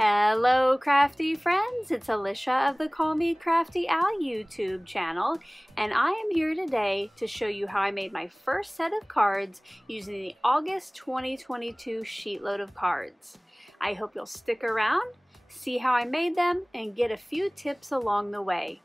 Hello crafty friends, it's Alicia of the Call Me Crafty Al YouTube channel and I am here today to show you how I made my first set of cards using the August 2022 sheetload of cards. I hope you'll stick around, see how I made them, and get a few tips along the way.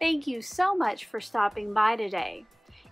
Thank you so much for stopping by today.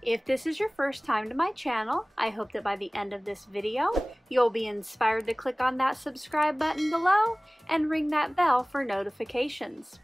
If this is your first time to my channel, I hope that by the end of this video, you'll be inspired to click on that subscribe button below and ring that bell for notifications.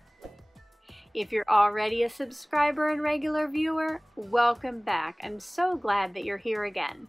If you're already a subscriber and regular viewer, welcome back. I'm so glad that you're here again.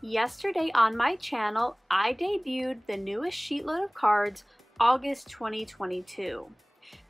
Yesterday on my channel, I debuted the newest sheetload of cards, August 2022.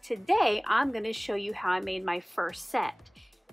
Today, I'm going to show you how I made my first set.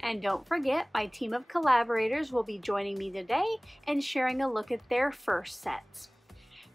And don't forget, my team of collaborators will be joining me today and sharing a look at their first sets.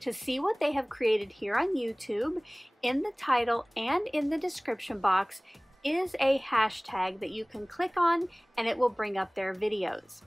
To see what they have created here on YouTube, in the title and in the description box is a hashtag that you can click on and it will bring up their videos.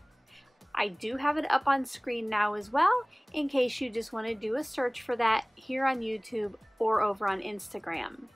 I do have it up on screen now as well in case you just want to do a search for that here on YouTube or over on Instagram.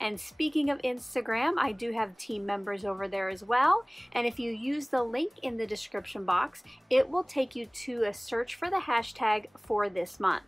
And speaking of Instagram, I do have team members over there as well. And if you use the link in the description box, it will take you to a search for the hashtag for this month.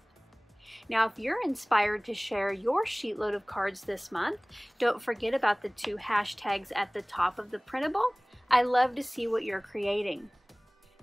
Now, if you're inspired to share your sheetload of cards this month, don't forget about the two hashtags at the top of the printable. I love to see what you're creating.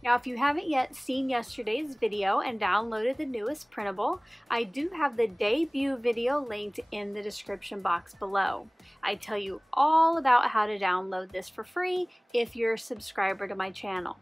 Now if you haven't yet seen yesterday's video and downloaded the newest printable, I do have the debut video linked in the description box below. I tell you all about how to download this for free if you're a subscriber to my channel.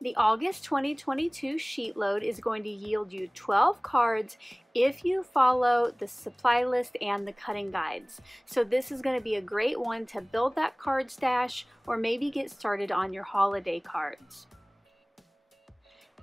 The August 2022 sheet load is going to yield you 12 cards if you follow the supply list and the cutting guides. So this is going to be a great one to build that card stash or maybe get started on your holiday cards.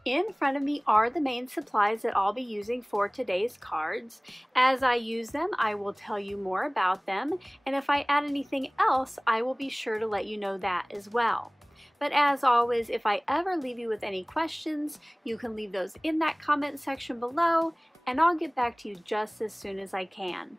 In front of me are the main supplies that I'll be using for today's cards. As I use them, I will tell you more about them, and if I add anything else, I will be sure to let you know that as well. But as always, if I ever leave you with any questions, you can leave those in that comment section below, and I'll get back to you just as soon as I can.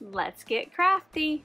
Let's get crafty!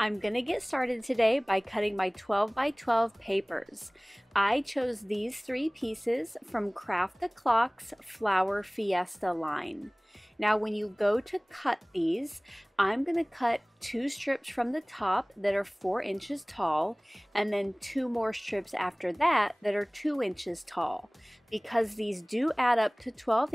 I'm to get started today by cutting my 12 by 12 papers. I chose these three pieces from Craft the Clock's Flower Fiesta line. Now when you go to cut these, I'm to cut two strips from the top that are four inches tall and then two more strips after that that are two inches tall. Because these do add up to 12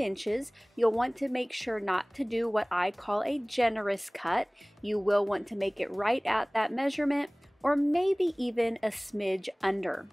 inches, you'll want to make sure not to do what I call a generous cut. You will want to make it right at that measurement or maybe even a smidge under.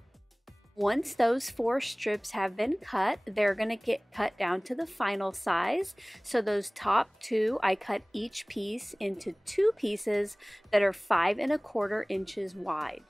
Once those four strips have been cut, they're going to get cut down to the final size. So those top two, I cut each piece into two pieces that are five and a quarter inches wide.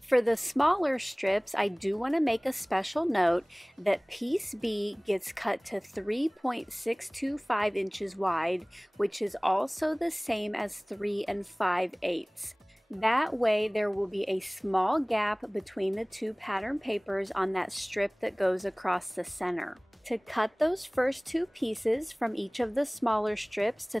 For the smaller strips, I do want to make a special note that piece B gets cut to 3.625 inches wide, which is also the same as 3 and 5 eighths. That way there will be a small gap between the two pattern papers on that strip that goes across the center. To cut those first two pieces from each of the smaller strips to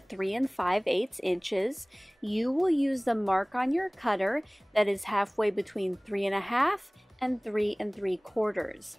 3 and 5 eighths inches, you will use the mark on your cutter that is halfway between 3.5 and 3 and 3 quarters.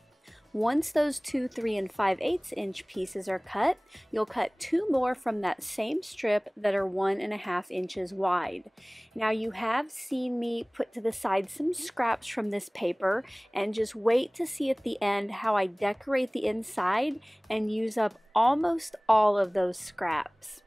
Once those two 3 and 5 eighths inch pieces are cut, you'll cut two more from that same strip that are one and a half inches wide. Now you have seen me put to the side some scraps from this paper and just wait to see at the end how I decorate the inside and use up almost all of those scraps.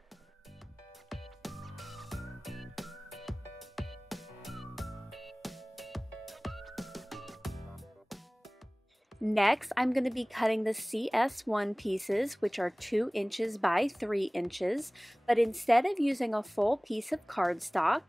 Next, I'm going to be cutting the CS1 pieces, which are 2 inches by 3 inches, but instead of using a full piece of cardstock,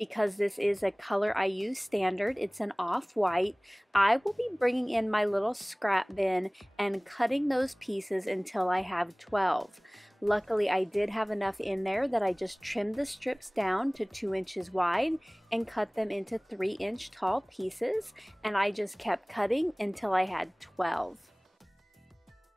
because this is a color I use standard, it's an off-white, I will be bringing in my little scrap bin and cutting those pieces until I have 12. Luckily, I did have enough in there that I just trimmed the strips down to two inches wide and cut them into three inch tall pieces. And I just kept cutting until I had 12.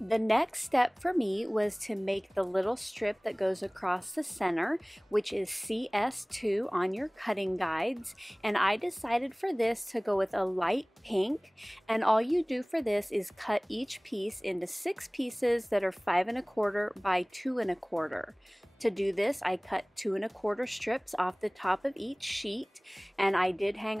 The next step for me was to make the little strip that goes across the center, which is CS2 on your cutting guides. And I decided for this to go with a light pink. And all you do for this is cut each piece into six pieces that are five and a quarter by two and a quarter. To do this, I cut two and a quarter strips off the top of each sheet, and I did hang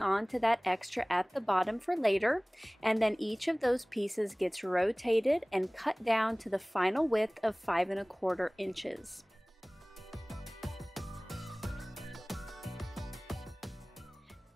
on to that extra at the bottom for later. And then each of those pieces gets rotated and cut down to the final width of five and a quarter inches.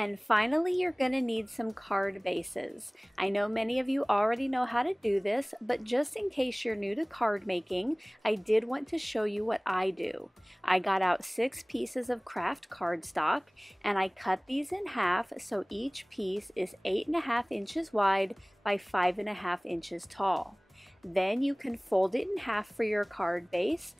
And finally, you're going to need some card bases. I know many of you already know how to do this, but just in case you're new to card making, I did want to show you what I do. I got out six pieces of kraft cardstock and I cut these in half so each piece is eight and a half inches wide by five and a half inches tall. Then you can fold it in half for your card base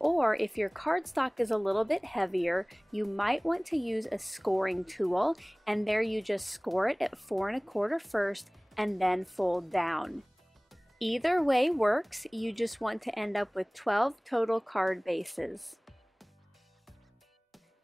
or if your cardstock is a little bit heavier, you might want to use a scoring tool and there you just score it at four and a quarter first and then fold down. Either way works, you just want to end up with 12 total card bases.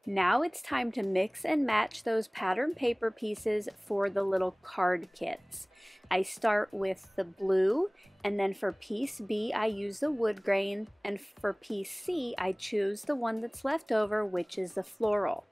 Now it's time to mix and match those pattern paper pieces for the little card kits. I start with the blue and then for piece B I use the wood grain and for piece C I choose the one that's left over which is the floral.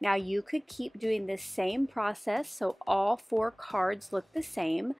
Now you could keep doing the same process so all four cards look the same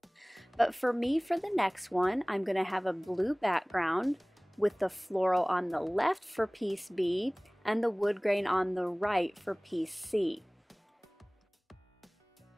but for me for the next one I'm going to have a blue background with the floral on the left for piece B and the wood grain on the right for piece C.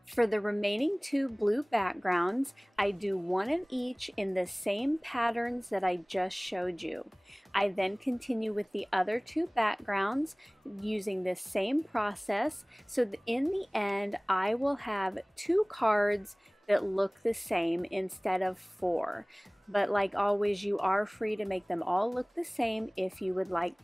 For the remaining two blue backgrounds, I do one of each in the same patterns that I just showed you. I then continue with the other two backgrounds using this same process so in the end I will have two cards that look the same instead of four. But like always, you are free to make them all look the same if you would like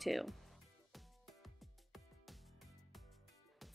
to.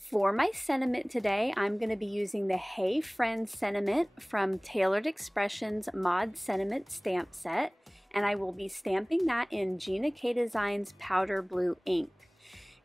For my sentiment today, I'm going to be using the Hey Friend sentiment from Taylored Expressions Mod Sentiment Stamp Set, and I will be stamping that in Gina K Designs Powder Blue ink.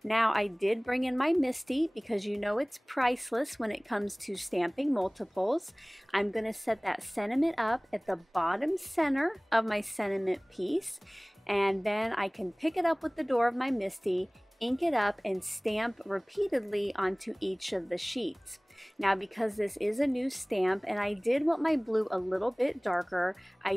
Now I did bring in my MISTI because you know it's priceless when it comes to stamping multiples. I'm going to set that sentiment up at the bottom center of my sentiment piece and then I can pick it up with the door of my MISTI, ink it up and stamp repeatedly onto each of the sheets. Now because this is a new stamp and I did want my blue a little bit darker, I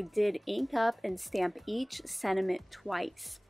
did ink up and stamp each sentiment twice.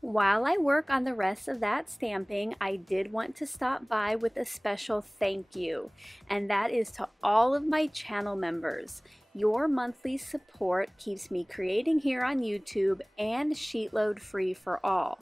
While I work on the rest of that stamping, I did want to stop by with a special thank you, and that is to all of my channel members. Your monthly support keeps me creating here on YouTube and Sheetload free for all.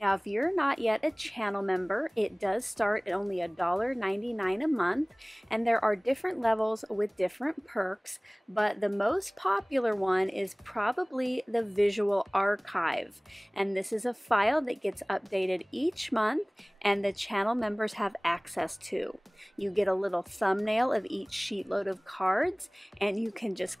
Now, if you're not yet a channel member, it does start at only $1.99 a month, and there are different levels with different perks, but the most popular one is probably the Visual Archive. And this is a file that gets updated each month, and the channel members have access to. You get a little thumbnail of each sheetload of cards, and you can just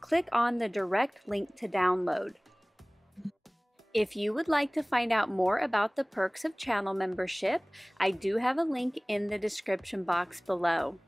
click on the direct link to download. If you would like to find out more about the perks of channel membership, I do have a link in the description box below.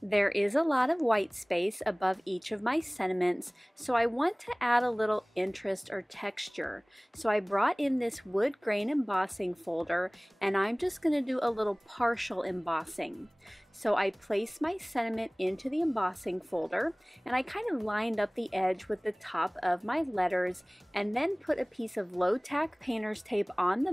There is a lot of white space above each of my sentiments, so I want to add a little interest or texture. So I brought in this wood grain embossing folder, and I'm just going to do a little partial embossing. So I placed my sentiment into the embossing folder, and I kind of lined up the edge with the top of my letters, and then put a piece of low-tack painter's tape on the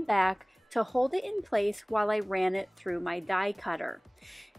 back to hold it in place while I ran it through my die cutter.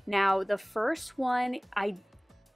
Now, the first one, I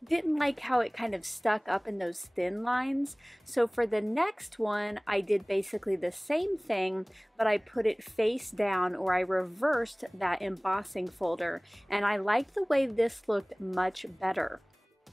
didn't like how it kind of stuck up in those thin lines. So for the next one, I did basically the same thing, but I put it face down or I reversed that embossing folder. And I liked the way this looked much better.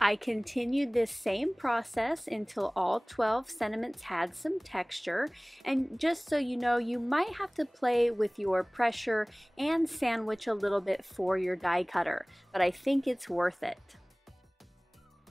I continued this same process until all 12 sentiments had some texture and just so you know you might have to play with your pressure and sandwich a little bit for your die cutter but I think it's worth it.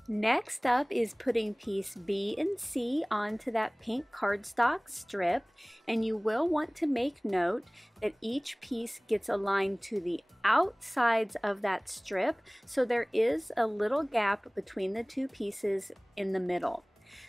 Next up is putting piece B and C onto that pink cardstock strip and you will want to make note that each piece gets aligned to the outsides of that strip so there is a little gap between the two pieces in the middle.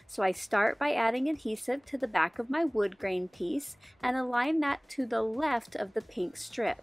So I start by adding adhesive to the back of my wood grain piece and align that to the left of the pink strip.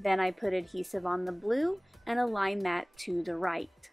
Then I put adhesive on the blue and align that to the right.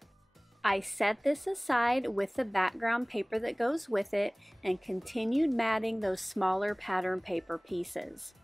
I set this aside with the background paper that goes with it and continued matting those smaller pattern paper pieces.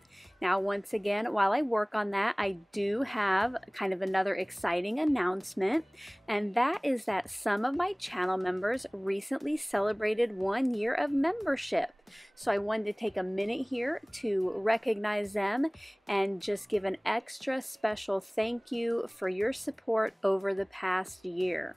Now once again while I work on that I do have kind of another exciting announcement and that is that some of my channel members recently celebrated one year of membership. So I wanted to take a minute here to recognize them and just give an extra special thank you for your support over the past year.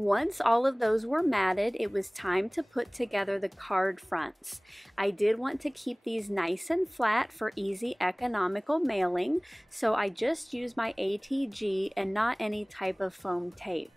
Once all of those were matted, it was time to put together the card fronts. I did want to keep these nice and flat for easy economical mailing, so I just used my ATG and not any type of foam tape.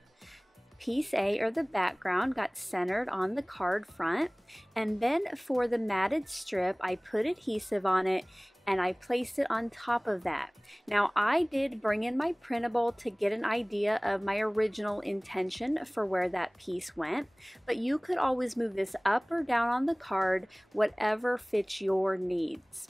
Piece A or the background got centered on the card front and then for the matted strip I put adhesive on it and I placed it on top of that. Now I did bring in my printable to get an idea of my original intention for where that piece went, but you could always move this up or down on the card, whatever fits your needs.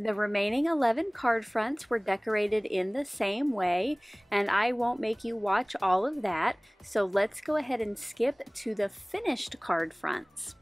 The remaining 11 card fronts were decorated in the same way, and I won't make you watch all of that, so let's go ahead and skip to the finished card fronts.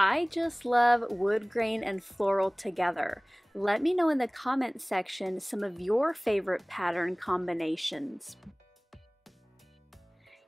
I just love wood grain and floral together. Let me know in the comment section some of your favorite pattern combinations.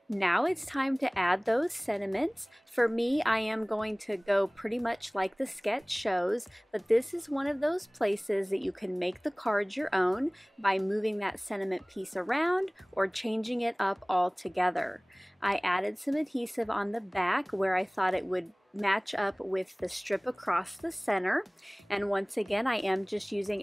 Now it's time to add those sentiments. For me, I am going to go pretty much like the sketch shows, but this is one of those places that you can make the card your own by moving that sentiment piece around or changing it up altogether. I added some adhesive on the back where I thought it would match up with the strip across the center. And once again, I am just using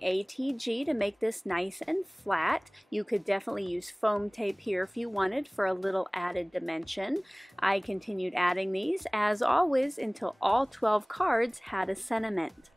ATG to make this nice and flat. You could definitely use foam tape here if you wanted for a little added dimension. I continued adding these as always until all 12 cards had a sentiment.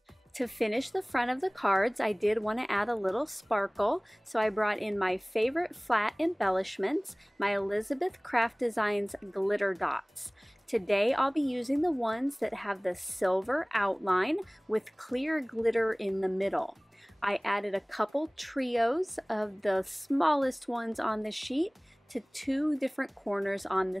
To finish the front of the cards, I did want to add a little sparkle, so I brought in my favorite flat embellishments, my Elizabeth Craft Designs glitter dots. Today I'll be using the ones that have the silver outline with clear glitter in the middle. I added a couple trios of the smallest ones on the sheet to two different corners on the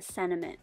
sentiment.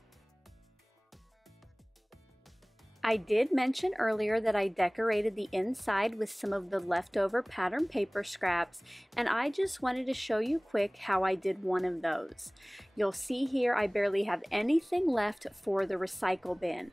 I did mention earlier that I decorated the inside with some of the leftover pattern paper scraps and I just wanted to show you quick how I did one of those. You'll see here I barely have anything left for the recycle bin.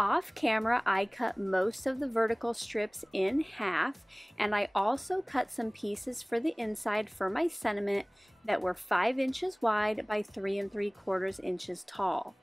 Off camera, I cut most of the vertical strips in half and I also cut some pieces for the inside for my sentiment that were 5 inches wide by 3 and 3 quarters inches tall.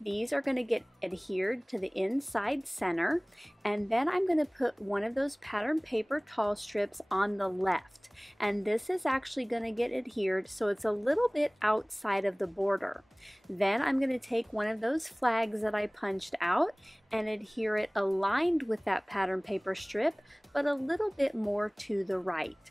These are going to get adhered to the inside center and then I'm going to put one of those pattern paper tall strips on the left and this is actually going to get adhered so it's a little bit outside of the border. Then I'm going to take one of those flags that I punched out and adhere it aligned with that pattern paper strip but a little bit more to the right.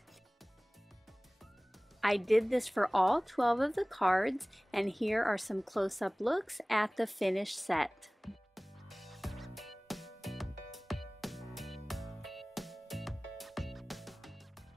I did this for all 12 of the cards and here are some close-up looks at the finished set.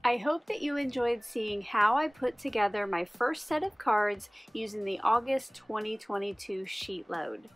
I hope that you enjoyed seeing how I put together my first set of cards using the August 2022 sheet load.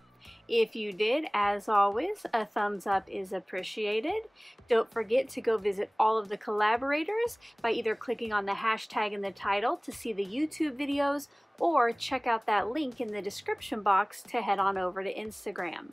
If you did, as always, a thumbs up is appreciated. Don't forget to go visit all of the collaborators by either clicking on the hashtag in the title to see the YouTube videos or check out that link in the description box to head on over to Instagram.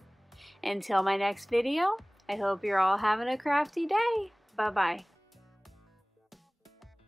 Until my next video, I hope you're all having a crafty day. Bye-bye.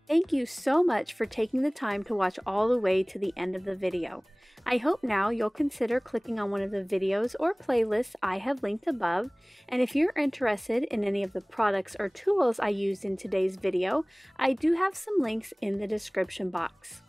Thank you so much for taking the time to watch all the way to the end of the video. I hope now you'll consider clicking on one of the videos or playlists I have linked above, and if you're interested in any of the products or tools I used in today's video, I do have some links in the description box.